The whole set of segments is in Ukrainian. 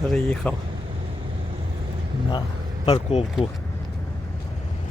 переїхав на парковку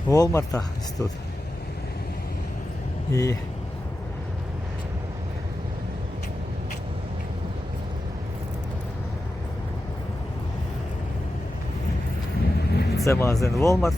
Волмарта ось тут. І це магазин Walmart.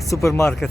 Супермаркет.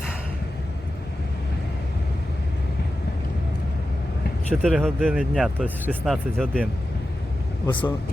4 години дня, тобто 16 годин.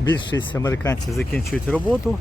Більшість американців закінчують роботу.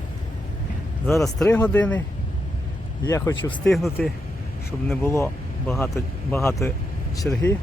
Зараз 3 години. Я хочу встигнути, щоб не було багато, багато черги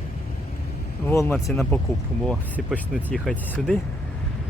в Walmart на покупку, бо всі почнуть їхати сюди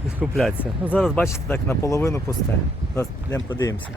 і скуплятися. Ну, зараз бачите, так наполовину пусте. Зараз підемо подивимося.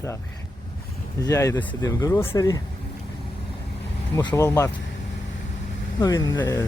Так. Я йду сюди в гросері, тому що Walmart, ну він е,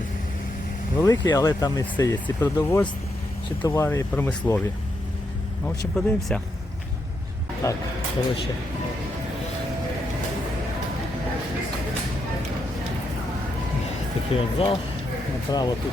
великий, але там і все є. І продовольство, чи товари, і промислові. Ну, в общем, подивимося. Так, коротше. Такий от зал, направо тут.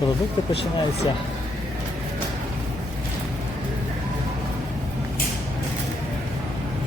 Продукти починаються.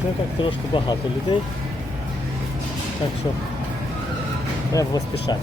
Вже так трошки багато людей. Так що треба поспішати.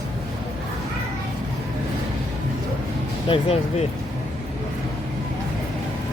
Як завжди,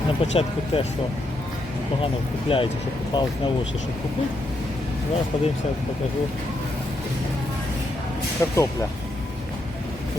на початку те, що погано купляють, щоб попалось на очі, щоб купити. Зараз подивимося, покажу. Картопля.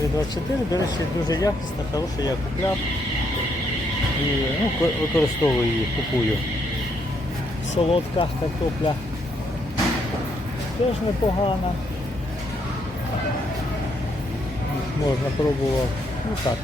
3,24, до речі, дуже якісна, хороша, я купляв. І ну, використовую її, купую. Солодка картопля. Теж непогана. Можна пробувати. Ну так.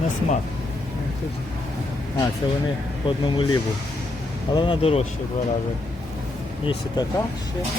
На смак. А, це вони по одному ліву. Але вона дорожча два рази. Є і така ще.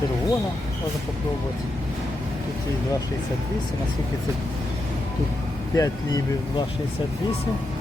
Червона, можна попробувати. Тут є 2,68, наскільки це тут 5 лібів 2,68.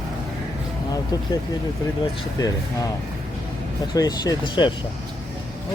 А тут 5 лібів 3,24. А, так що є ще дешевша.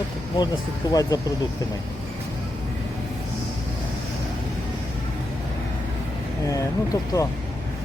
От можна слідкувати за продуктами. Е, ну тобто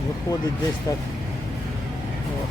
виходить десь так о,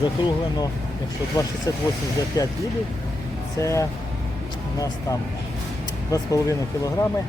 закруглено, якщо 2,68 за 5 лібів, це у нас там 2,5 кілограми,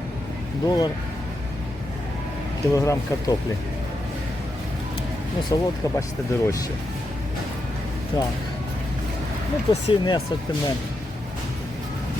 долар кілограм картоплі. Ну, солодка, бачите, дорожче. Так. Ну, постійний асортимент.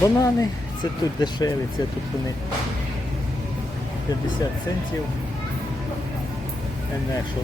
Банани, це тут дешеві, це тут вони 50 центів. Я не знаю, що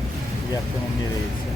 як воно міряється.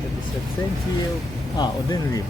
50 центів. А, один ліп.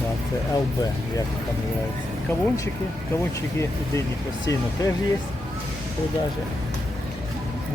Так, це ЛБ, як там називається. Кавунчики. Кавунчики єдині постійно теж є в продажі.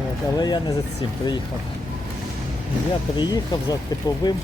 От, але я не за цим приїхав. Я приїхав за типовим.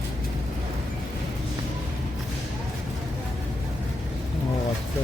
От.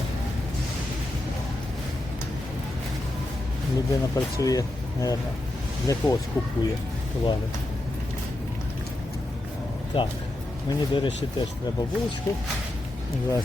Людина працює, мабуть, для когось купує товари. Так, мені, до речі, теж треба булочку. Зараз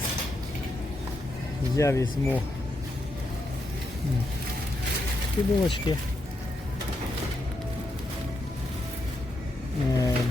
я візьму ці булочки.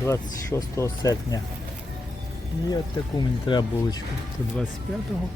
26 серпня. І от таку мені треба булочку. Це 25-го.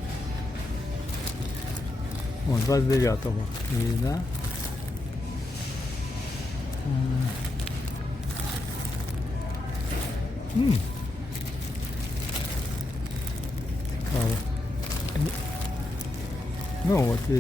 О, 29-го. Є, да? М. М. Цікаво. Ну от, і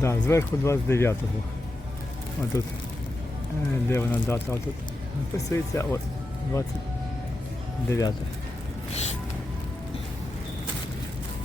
Да, зверху 29-го. А тут, е, де вона дата? А Тут написується от 29.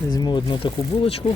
Візьму одну таку булочку.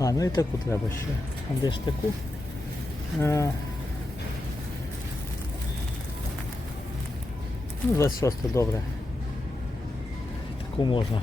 А, ну і таку треба ще. А де ж таку? Е, ну, 26 добре. Таку можна.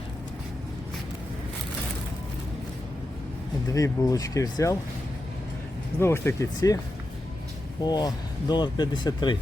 Дві булочки взяв. Знову ж таки, ці по долар 53.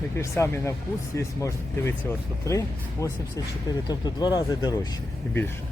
Такі ж самі на вкус, є, можете дивитися, от по 3,84, тобто два рази дорожче і більше.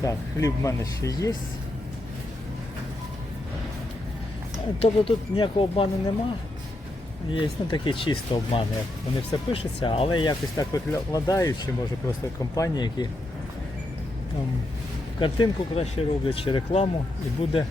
Так, хліб в мене ще є. Тобто тут ніякого обману нема. Є ну, такі чисто обмани, вони все пишуться, але якось так викладають, чи може просто компанії, які там, картинку краще роблять чи рекламу і буде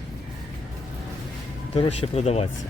дорожче продаватися.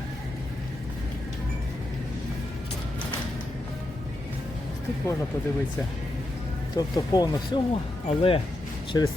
Тут можна подивитися. Тобто повно всього, але через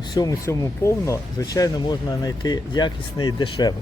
всьому цьому повно, звичайно, можна знайти якісне і дешеве.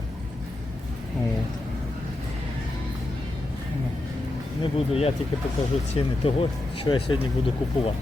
Не буду, я тільки покажу ціни того, що я сьогодні буду купувати.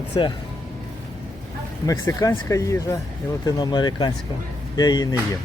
Оце мексиканська їжа і латиноамериканська. Я її не їм.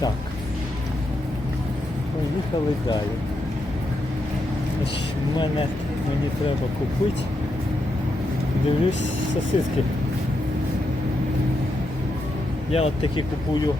Так. Поїхали далі. В мене мені треба купити. Дивлюсь сосиски. Я от такі купую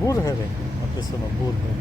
бургери, написано бургери.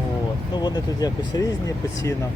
От. Ну вони тут якось різні по цінам.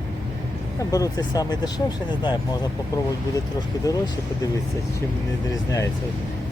Я беру цей самий дешевший, не знаю, можна попробувати буде трошки дорожче, подивитися, чим він відрізняється.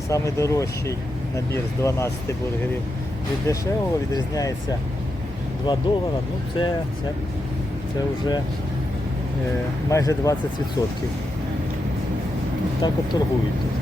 Самий дорожчий набір з 12 бургерів від дешевого відрізняється 2 долара, ну це, це, це вже е, майже 20%. Так от торгують тут.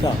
Так.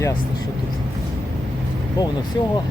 Ясно, що тут повно всього.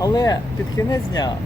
Але під кінець дня,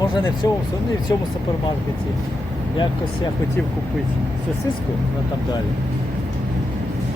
може не в цьому, і в цьому супермаркеті. Якось я хотів купити сосиску на там далі.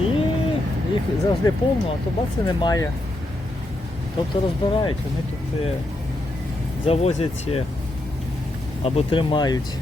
І їх завжди повно, а то баці немає. Тобто розбирають, вони тут е, завозять е, або тримають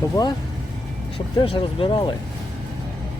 товар, щоб теж розбирали,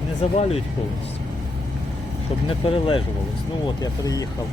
не завалюють повністю, щоб не перележувалось. Ну от я приїхав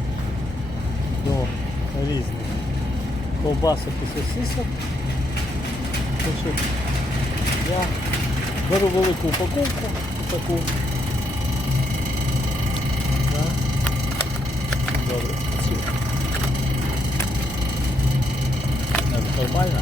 до різних ковбасок і сосисок. Я беру велику упаковку таку. Добре, працює. Е, Нормально?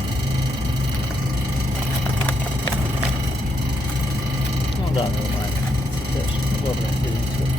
Ну да, нормально. Це теж добре, нічого.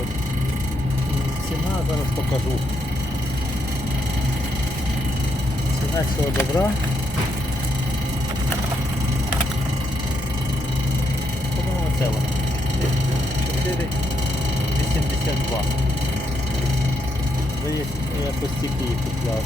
От. Ціна зараз покажу. Ціна цього добра. По-моєму, це вона. 4,82. Здається, я постійки її купляв.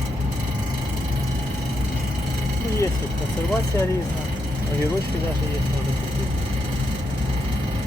Ну, є тут консервація різна, огірочки навіть є, можна купити.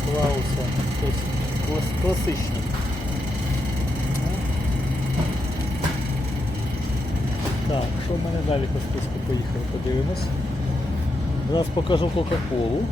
Клауса, клас- класичний. Так, що в мене далі по списку поїхали, подивимось. Зараз покажу Кока-Колу.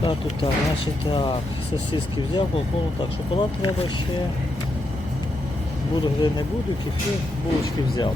Так, тут так, значить так, сосиски взяв, Кока-Колу так, шоколад треба ще. Бургери не буду, кефір, булочки взяв.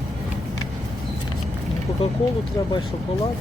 Ну, Кока-Колу треба, шоколад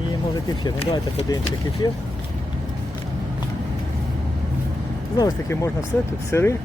і може кефір. Ну давайте подивимося кефір. Знову ж таки можна все, тут сири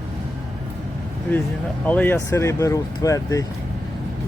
різні, але я сири беру твердий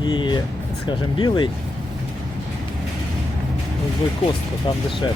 і, скажімо, білий. В костку там дешевше.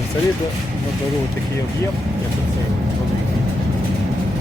На сирі бе- беру такий об'єм, як оцей великий.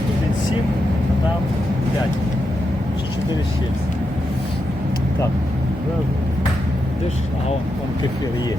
Тут він 7, а там 5 чи 4 6. Так, зараз де а он, он кефир є.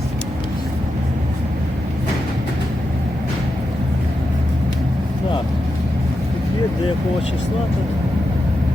Так, кефір до якого числа тут?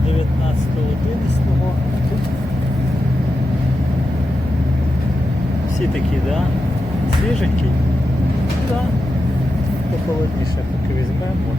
19 11 Тут всі такі, да? Свіженький? Да. Похолодніше поки візьмемо. От.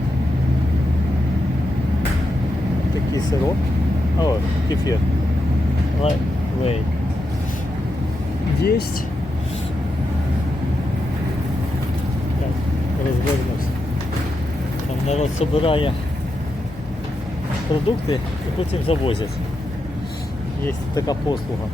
Такий сироп. О, кефір. Лай- Лей. Есть. Так, развернулся. народ збирає Продукти і потім завозять. Є така послуга.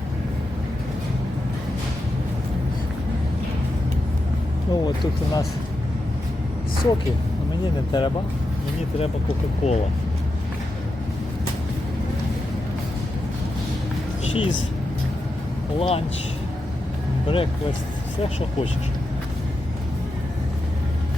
Ну от тут у нас соки, а мені не треба, мені треба Кока-Кола. Чіз, ланч, брекфаст, все що хочеш.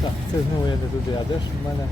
Так, це знову я не туди, а де ж в мене?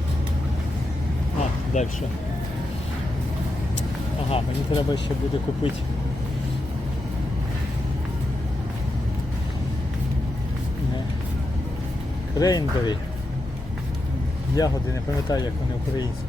А, далі. Ага, мені треба ще буде купити. Не. Ягоди, не пам'ятаю, як вони українські.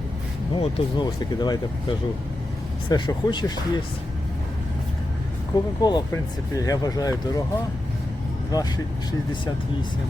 Ну от тут знову ж таки давайте покажу. Все, що хочеш, є. Кока-кола, в принципі, я вважаю дорога. 2,68,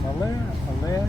але, але,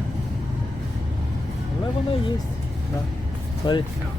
але вона є.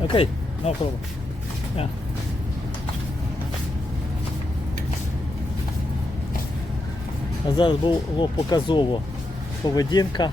Окей, problem. Yeah. А зараз було показово поведінка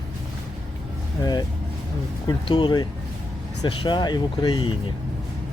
е, культури США і в Україні.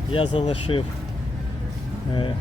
Я залишив е,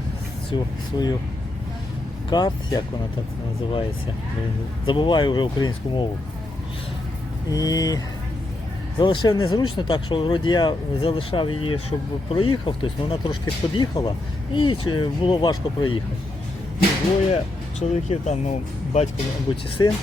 цю свою карт, як вона так називається, забуваю вже українську мову. І залишив незручно так, що вроді я залишав її, щоб проїхав хтось, але вона трошки під'їхала і було важко проїхати. Двоє чоловіків, там, ну, батько, мабуть, і син.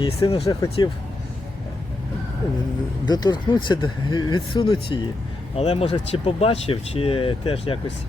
І син вже хотів доторкнутися, відсунути її. Але може чи побачив, чи теж якось.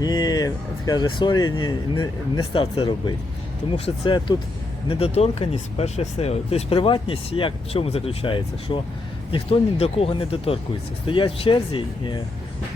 І каже, сорі, не, не став це робити. Тому що це тут недоторканість, перше все. Тобто приватність як в чому заключається? Що ніхто ні до кого не доторкується. Стоять в черзі,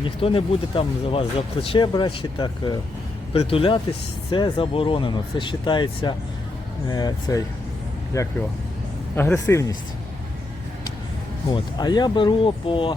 ніхто не буде там за вас за плече брати чи так е, притулятись, це заборонено. Це вважається е, цей, як його, агресивність. От. А я беру по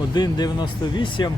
1,98.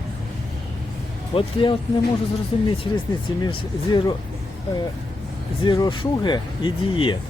От я от не можу зрозуміти різниці між Zero, е, Sugar і дієт.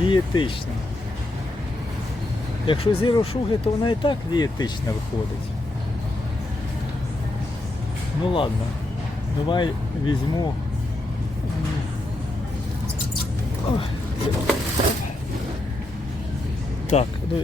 І. Якщо Sugar, то вона і так дієтична виходить. Ну ладно, давай візьму. Так, ну,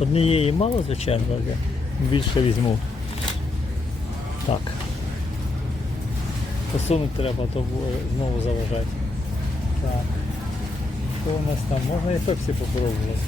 однієї мало, звичайно, але більше візьму. Так. Посунути треба, то знову заважати. Так. Що у нас там? Можна і пепсі попробувати.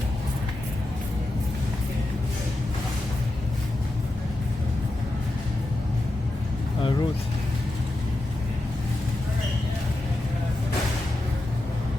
А.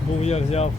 Був я взяв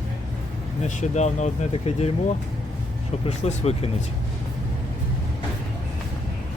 нещодавно одне таке дерьмо, що прийшлось викинути.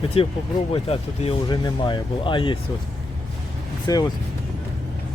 Хотів попробувати, а тут його вже немає. Бо, а, є от. Це от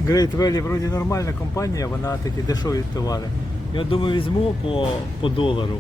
Great Valley вроді нормальна компанія, вона такі дешеві товари. Я думаю, візьму по, по долару.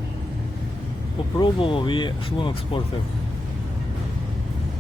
Попробував і шлунок спортив.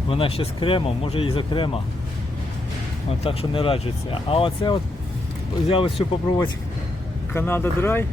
Вона ще з кремом, може і за крема. От, так що не раджу. А оце от взяв ось цю попробувати Dry.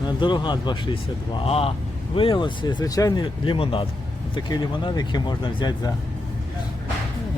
Вона дорога 2,62. А виявилося звичайний лимонад. Такий лимонад, який можна взяти за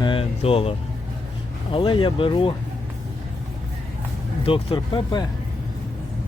е, долар. Але я беру доктор Пепе.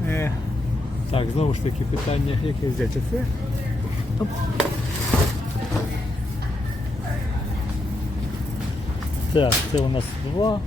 Е, так, знову ж таки питання, яке взяти це. Оп. Так, це у нас два.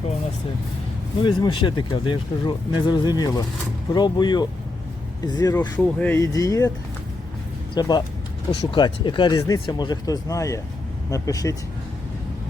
Що у нас є? Ну візьму ще таке, от я ж кажу, незрозуміло. Пробую Zero Sugar і дієт. Треба пошукати. Яка різниця, може хтось знає. Напишіть.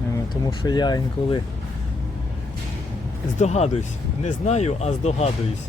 Е, Тому що я інколи здогадуюсь. Не знаю, а здогадуюсь,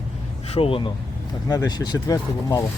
що воно. Так, треба ще четверту, бо мало.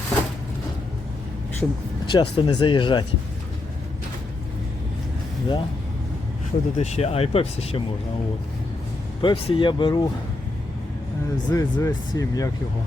Щоб часто не заїжджати. Да? Що тут ще? А, і пепсі ще можна. От. Пепсі я беру е, з, з цим, як його.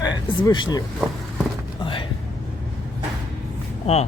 Е, З вишнею. Ой. А,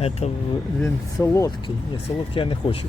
это він солодкий. Ні, солодкий я не хочу.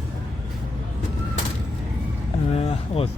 Е, от.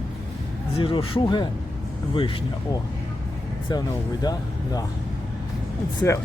Sugar вишня. О, це воно, мабуть, да? Да. Це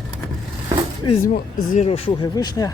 візьму Zero Sugar вишня.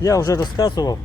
Я вже розказував,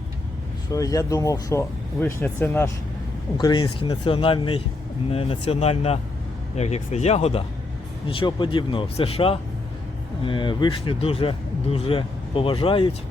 що я думав, що вишня це наш український національний, національна як, як це, ягода. Нічого подібного. В США е, вишню дуже, дуже поважають,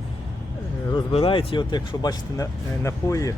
е, розбирають. І от якщо бачите е, напої,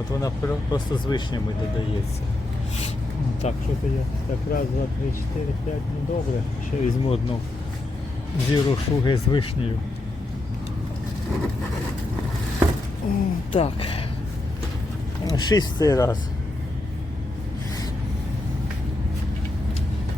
от вона просто з вишнями додається. Так, що то я? Так, раз, два, три, чотири, п'ять, ну добре. Ще візьму одну зіру шуги з вишнею. Так. Шість цей раз.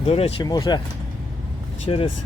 До речі, може через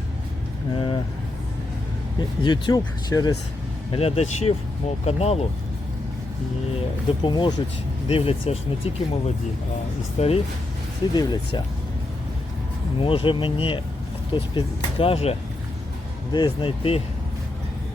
е, YouTube, через глядачів мого каналу і допоможуть, дивляться ж не тільки молоді, а і старі, всі дивляться. Може мені хтось підкаже, де знайти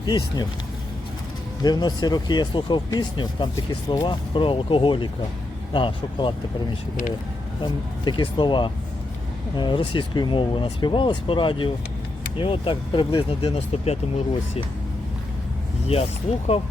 пісню. 90-ті роки я слухав пісню, там такі слова про алкоголіка. А, шоколад тепер мені ще треба. Там такі слова е, російською мовою вона співалась по радіо. І от так приблизно в 95-му році я слухав.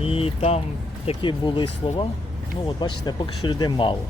І там такі були слова. Ну от бачите, поки що людей мало.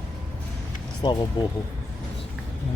Слава Богу.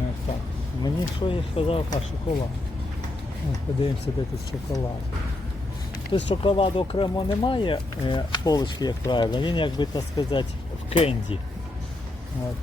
Е, Так, мені що я сказав, а шоколад. Подивимося, де тут шоколад. Тут шоколаду окремо немає е, полочки, як правило, він, як би так сказати, в кенді. От.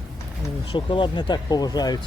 Е, Шоколад не так поважають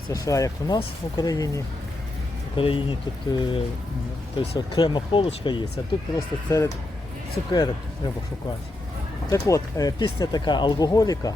в США, як у нас в Україні. В Україні тут е, тобто окрема полочка є, а тут просто серед цукерок треба шукати. Так от, е, пісня така алкоголіка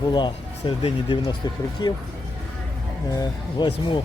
була в середині 90-х років. Е, Возьму,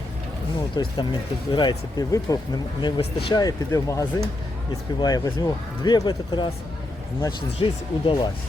ну, тобто там грається під не, вистачає, піде в магазин і співає, возьму дві в этот раз, значить жизнь удалась.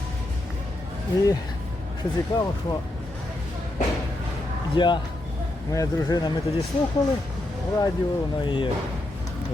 І що цікаво, що я, моя дружина, ми тоді слухали радіо, воно і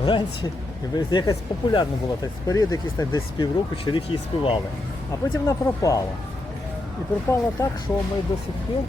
вранці. Якась популярна була, так період якийсь так десь півроку чи рік її співали. А потім вона пропала. І пропала так, що ми до сих пір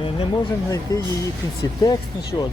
е, не можемо знайти її кінці. Текст нічого,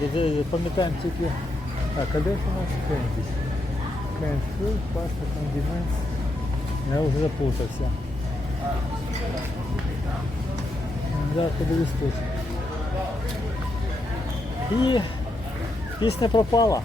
пам'ятаємо тільки. Так, а де ж у нас Кендіс? Кендфуд, паста, кондимент. Я вже запутався. Да, подивись тут. І пісня пропала.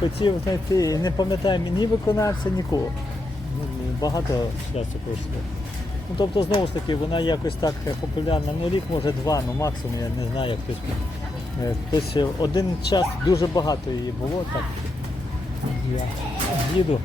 Хотів знайти, не пам'ятаю ні виконавця, нікого. Ну, Багато часу пройшло. Ну, тобто, знову ж таки, вона якось так е, популярна, ну рік, може два, ну максимум, я не знаю, як хтось. е, Хтось е, один час дуже багато її було, так. Я їду.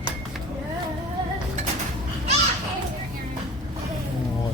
От.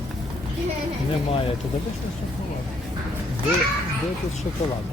Немає туди. Де шоколад? Де, де тут шоколад?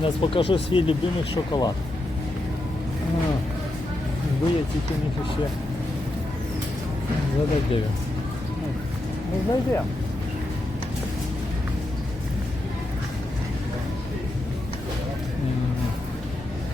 Зараз покажу свій любимий шоколад. А, я тільки міг ще задати. Ну, знайдемо.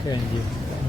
Хенді.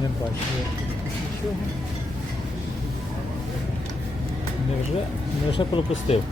Не бачу я тут нічого. Невже, невже пропустив?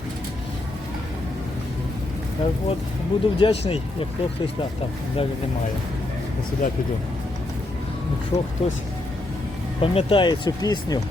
Так от, буду вдячний, якщо хтось так, так, далі немає. Я сюди піду. Якщо хтось пам'ятає цю пісню,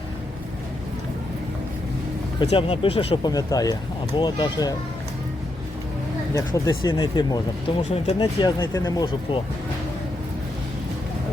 хоча б напише, що пам'ятає, або навіть якщо десь її знайти можна. Тому що в інтернеті я знайти не можу по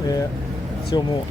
е, цьому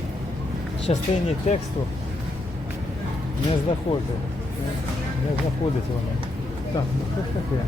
частині тексту. Не знаходжу. Не, знаходить воно. Так, ну що ж таке?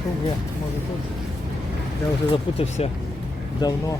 Що вже, може тут? Я вже запутався давно.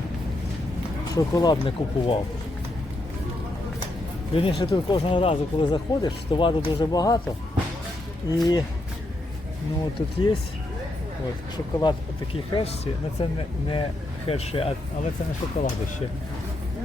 Шоколад не купував. Вірніше тут кожного разу, коли заходиш, товару дуже багато. І ну, тут є от, шоколад такий херші, ну це не, не херші, а, але це не шоколад ще.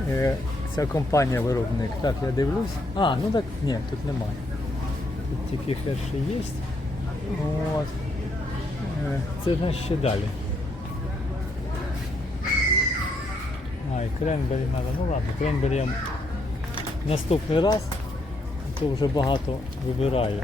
Е, ця компанія виробник. Так, я дивлюсь. А, ну так, ні, тут немає. Тут тільки херші є. От. Е, Це ж ще далі. А, і кренбері треба. Ну ладно, кренбері я наступний раз. хто вже багато вибирає.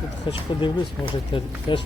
Тут хоч подивлюсь, може теж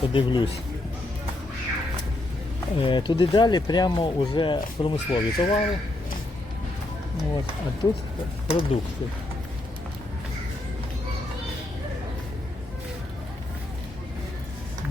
подивлюсь. Е, Туди далі прямо вже промислові товари. От, а тут продукти.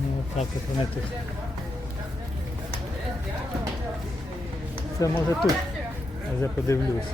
Ну, от так от вони тут. Це може тут. Я подивлюсь.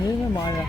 Ні, немає.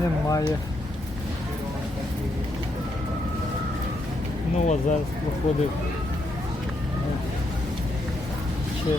Немає. Ну от зараз виходить е, ще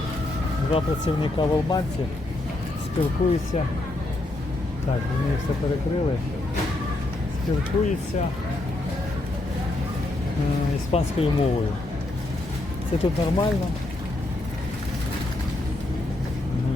два працівника в Албанці спілкуються. Так, вони все перекрили. Спілкуються іспанською мовою. Це тут нормально. Ну.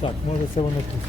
Так, може це воно тут.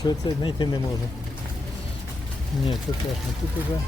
Що це знайти не можу. Ні, це теж не тут уже.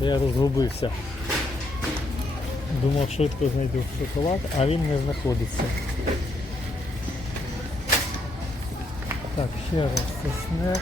Я розгубився. Думав, швидко знайду шоколад, а він не знаходиться. Так, ще раз, це снек,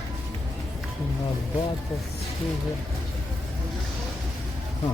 бата, сюди. А.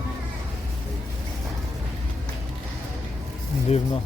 Дивно.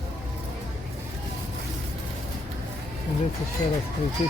Придеться ще раз прийти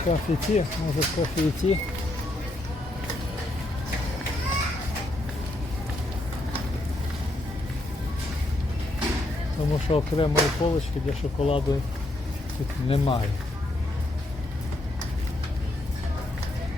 в кафеті, може в кафеті. Тому що окремої полочки для шоколаду тут немає.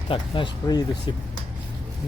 Так, значить проїду всі.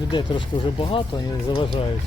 Людей трошки вже багато, вони заважають.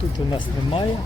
Тут у нас немає.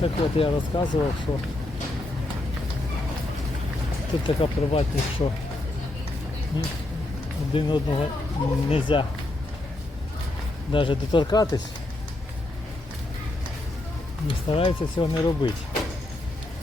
Так от я розказував, що тут така приватність, що ну, один одного не можна навіть доторкатись і стараються цього не робити.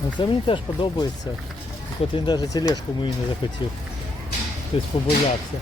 Ну, це мені теж подобається. От він навіть тележку мою не захотів. Тобто побоявся.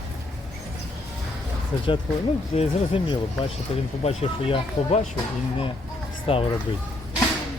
Спочатку, ну, зрозуміло, бачите, він побачив, що я побачив і не став робити.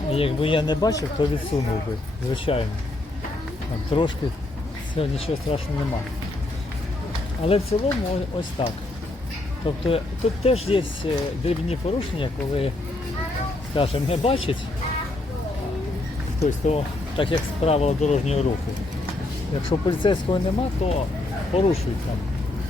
А Якби я не бачив, то відсунув би, звичайно. Там трошки цього нічого страшного нема. Але в цілому ось так. Тобто тут теж є е, дрібні порушення, коли, скажімо, не бачить хтось, то так як з правила дорожнього руху. Якщо поліцейського нема, то порушують там,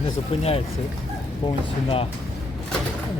не зупиняються повністю на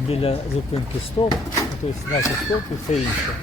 біля зупинки стоп, тобто значить стоп і все інше.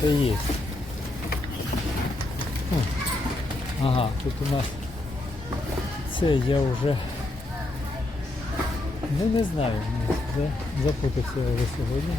Це є. Ага, тут у нас це я вже ну не знаю, де запутався вже сьогодні.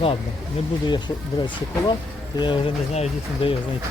Ладно, не буду я брати шоколад, то я вже не знаю дійсно де його знайти.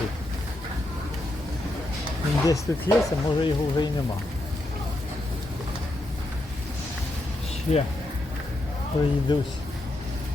Він десь тут є, а може його вже і нема. Ще проїдусь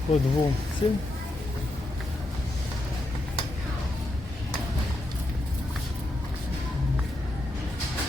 по двом цим.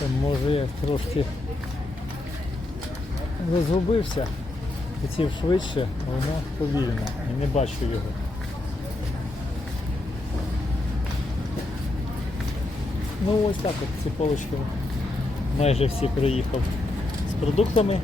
Може я трошки розгубився, хотів швидше, воно повільно і не бачу його. Ну ось так от ці полочки майже всі проїхав з продуктами.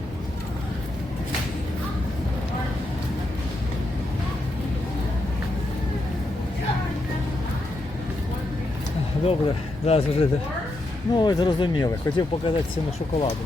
Добре, зараз вже. Ну ви зрозуміли, хотів показати ціну шоколаду.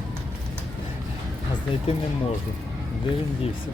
А знайти не можу. Де він дівся?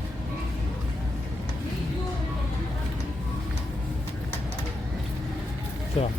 Так.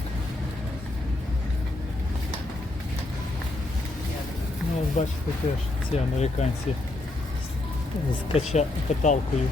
Ну, от бачите теж ці американці з- кача... каталкою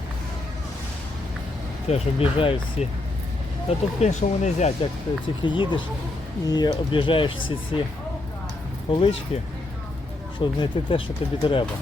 теж об'їжджають всі. Та тут по-іншому не взяти, як тільки їдеш і об'їжджаєш всі ці полички, щоб знайти те, що тобі треба.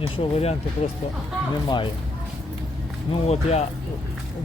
Іншого варіанту просто немає. Ну от я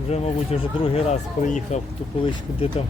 вже, мабуть, вже другий раз приїхав в ту поличку, де там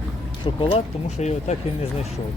шоколад, тому що його так і не знайшов.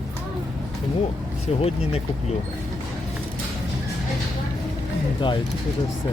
Тому сьогодні не куплю. Да, і тут вже все.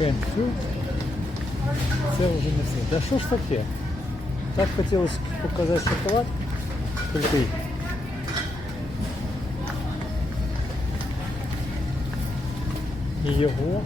Can't. Це вже не все. Та що ж таке? Так хотілося показати шоколад. Крутий. І його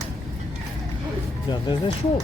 я не знайшов.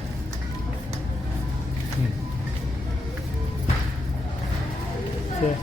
Це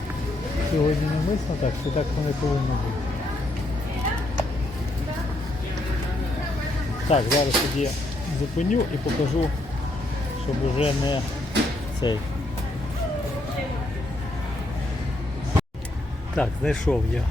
сьогодні намисно так, що так воно і повинно бути. Так, зараз тоді зупиню і покажу, щоб уже не цей. Так, знайшов я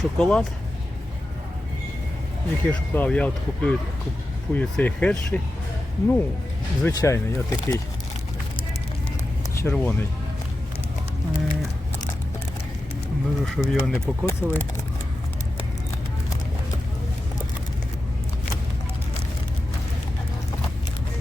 шоколад, який шукав, я от куплю, купую цей херші. Ну, звичайно, я такий червоний. Беру, щоб його не покоцали.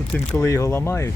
От інколи його ламають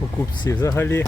покупці. Взагалі е,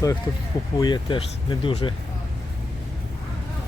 той, хто купує, теж не дуже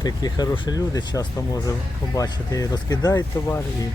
такі хороші люди, часто може побачити і розкидають товар, і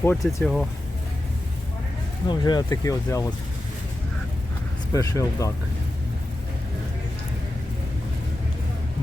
портять його. Ну вже такий от взяв от Special Duck.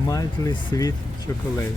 Mildly Sweet Chocolate.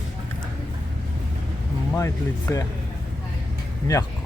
Mildly це м'яко.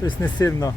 Тобто не сильно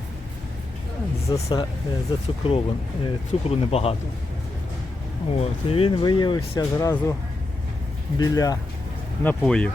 е, зацукрован, е, цукру небагато. От, і він виявився зразу біля напоїв.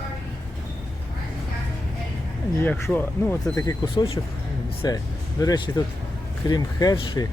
Якщо, ну це такий кусочок, все. До речі, тут крім херші,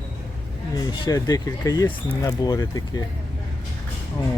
і ще декілька є набори такі.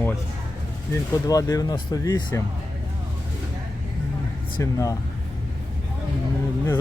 От. Він по 2,98 м, ціна. М, Не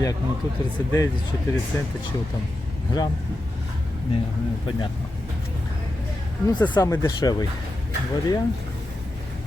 Як ну тут 39,4 цента чи там грам. Не, не понятно. Ну це самий дешевий варіант.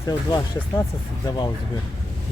Це в 2,16 здавалось би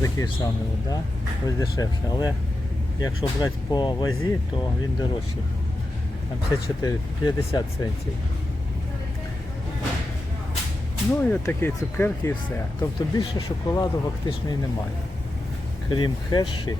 такий самий, да? ось. Але якщо брати по вазі, то він дорожчий. Там 54, 50 центів. Ну і от такі цукерки і все. Тобто більше шоколаду фактично і немає. Крім херші,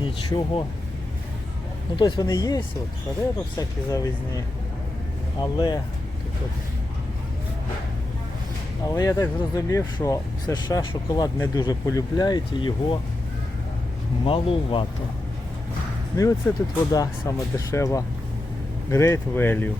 нічого. Ну тобто вони є, от Фереро всякі завезні, але тут але я так зрозумів, що в США шоколад не дуже полюбляють і його малувато. Ну і оце тут вода саме дешева. Great Value.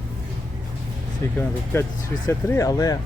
Скільки вона тут 5,63, але е,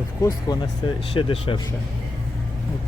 в костку вона ще дешевше.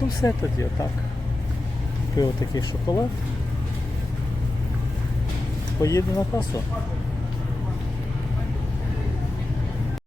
Ну все тоді отак. Купив такий шоколад. Поїду на касу.